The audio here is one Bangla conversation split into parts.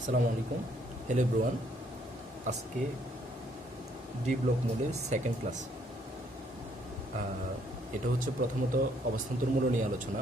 আসসালামু আলাইকুম। হ্যালো ব্রোয়ান আজকে ডি ব্লক মোডের সেকেন্ড ক্লাস এটা হচ্ছে প্রথমত অবস্থান্তর মূল্য নিয়ে আলোচনা।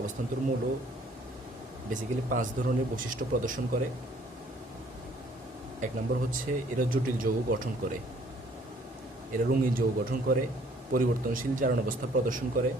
অবস্থান্তর মূল্য বেসিক্যালি পাঁচ ধরনের বৈশিষ্ট্য প্রদর্শন করে। এক নম্বর হচ্ছে, এরা জটিল যৌগ গঠন করে। এরা রঙিন যৌগ গঠন করে, পরিবর্তনশীল চারণ অবস্থা প্রদর্শন করে,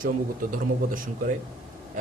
চৌম্বকত্ব ধর্ম প্রদর্শন করে,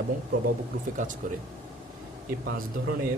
এবং প্রভাবক রূপে কাজ করে। এই পাঁচ ধরনের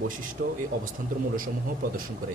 বৈশিষ্ট্য এই অবস্থান্তর মূলসমূহ প্রদর্শন করে।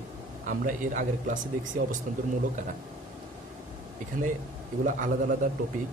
আমরা এর আগের ক্লাসে দেখছি অবস্থান্তর মূল কারা। এখানে এগুলো আলাদা আলাদা টপিক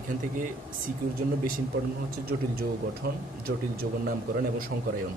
এখান থেকে সিকিউর জন্য বেশি ইম্পর্টেন্ট হচ্ছে জটিল যৌগ গঠন, জটিল যৌগের নামকরণ এবং সংকরায়ন।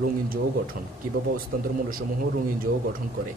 রঙিন যৌগ গঠন, কীভাবে অবস্থান্তর মূলসমূহ রঙিন যৌগ গঠন করে।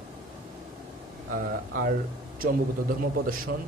আর চম্বকত্ব ধর্ম প্রদর্শন,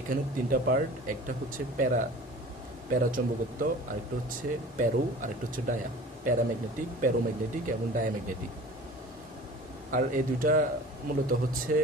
এখানে তিনটা পার্ট একটা হচ্ছে প্যারা প্যারাচম্বকত্ব, আরেকটা হচ্ছে প্যারো, আরেকটা হচ্ছে ডায়া। প্যারাম্যাগনেটিক, প্যারোম্যাগনেটিক এবং ডায়াম্যাগনেটিক। আর এই দুইটা মূলত হচ্ছে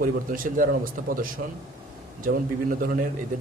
পরিবর্তনশীল জারণ অবস্থা প্রদর্শন। যেমন বিভিন্ন ধরনের এদের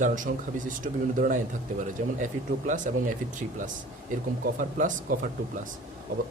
জারণ সংখ্যা বিশিষ্ট বিভিন্ন ধরনের আইন থাকতে পারে, যেমন এফি টু প্লাস এবং এফি থ্রি প্লাস এরকম কফার প্লাস কফার টু প্লাস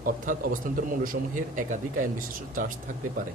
অর্থাৎ অবস্থান্তর মূল্যসমূহের একাধিক আইন বিশিষ্ট চার্জ থাকতে পারে।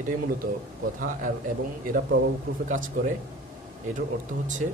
এটাই মূলত কথা। এবং এরা প্রভাবক রূপে কাজ করে। এটার অর্থ হচ্ছে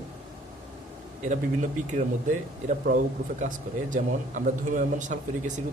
এরা বিভিন্ন বিক্রিয়ার মধ্যে এরা প্রভাবক রূপে কাজ করে। যেমন আমরা ধূম্রমান সালফিউরিক অ্যাসিড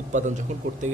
উৎপাদন যখন করতে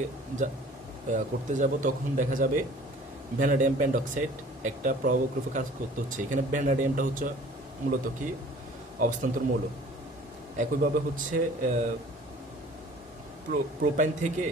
করতে যাব, তখন দেখা যাবে ভ্যানাডিয়াম প্যান্ডক্সাইড একটা প্রভাবক রূপে কাজ করতে হচ্ছে। এখানে ভ্যানাডিয়ামটা হচ্ছে মূলত কি? অবস্থান্তর মৌল। একইভাবে হচ্ছে প্রোপাইন থেকে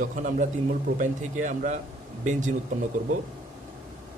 যখন আমরা তিনমূল প্রোপাইন থেকে আমরা বেঞ্জিন উৎপন্ন করব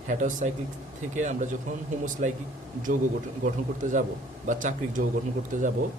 হ্যাটারসাইক্লিক থেকে আমরা যখন হোমোসাইক্লিক যৌগ গঠন- করতে যাব বা চাকরিক যৌগ গঠন করতে যাব,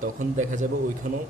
তখন দেখা যাবে ওইখানেও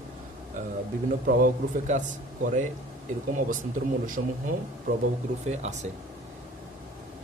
বিভিন্ন প্রভাবক রূপে কাজ করে এরকম অবস্থান্তর মূলসমূহ প্রভাবক রূপে আছে।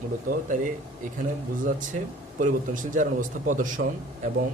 মূলত তাই এখানে বোঝা যাচ্ছে পরিবর্তনশীল জারণ অবস্থা প্রদর্শন এবং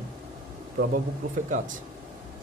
প্রভাবক রূপে কাজ।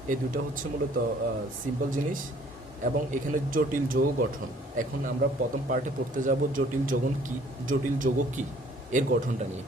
এই দুটো হচ্ছে মূলত সিম্পল জিনিস। এবং এখানে জটিল যৌগ গঠন। এখন আমরা প্রথম পার্টে পড়তে যাব জটিল যৌগন কি, জটিল যৌগ কি, এর গঠনটা নিয়ে।